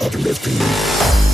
uplifting.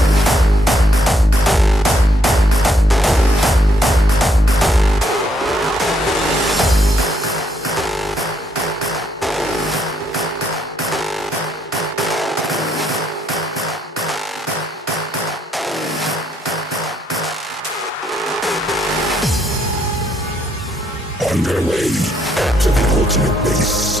On their way to the ultimate bass,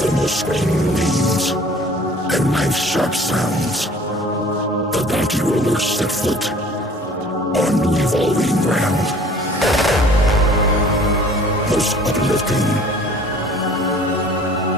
the most screaming names and knife-sharp sounds, the donkey rollers set foot on new evolving ground. Most uplifting,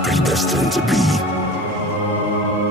predestined to be.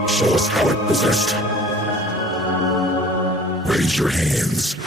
Show us how it possessed. Raise your hands.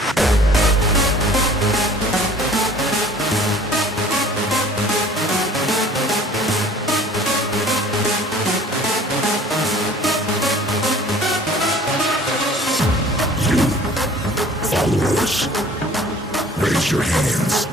Raise your hands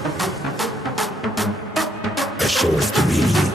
and show us the meaning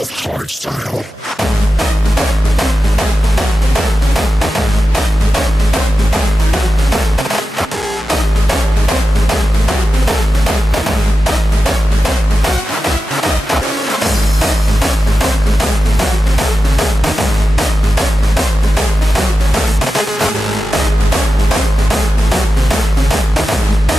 of hard style.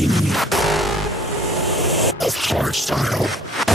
Meaning of hard style.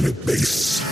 cosmic bass.